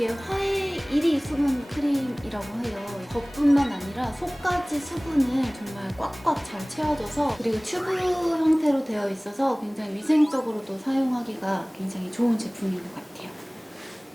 이게 화해 1위 수분 크림이라고 해요. 겉뿐만 아니라 속까지 수분을 정말 꽉꽉 잘 채워줘서 그리고 튜브 형태로 되어 있어서 굉장히 위생적으로도 사용하기가 굉장히 좋은 제품인 것 같아요.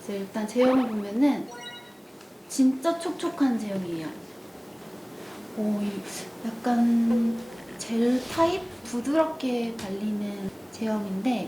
그래서 일단 제형을 보면은 진짜 촉촉한 제형이에요. 오, 이 약간 젤 타입 부드럽게 발리는 제형인데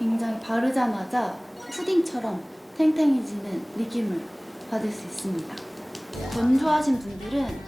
굉장히 바르자마자 푸딩처럼 탱탱해지는 느낌을 받을 수 있습니다. 건조하신 분들은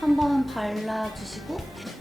한 번 발라주시고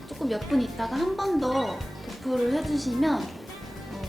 조금 몇 분 있다가 한 번 더 도프를 해주시면 어,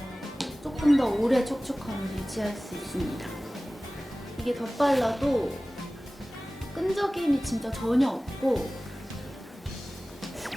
조금 더 오래 촉촉함을 유지할 수 있습니다. 이게 덧발라도 끈적임이 진짜 전혀 없고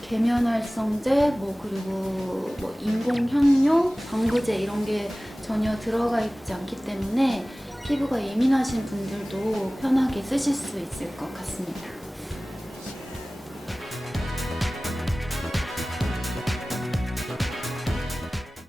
계면활성제, 뭐 그리고 뭐 인공 향료, 방부제 이런 게 전혀 들어가 있지 않기 때문에 피부가 예민하신 분들도 편하게 쓰실 수 있을 것 같습니다.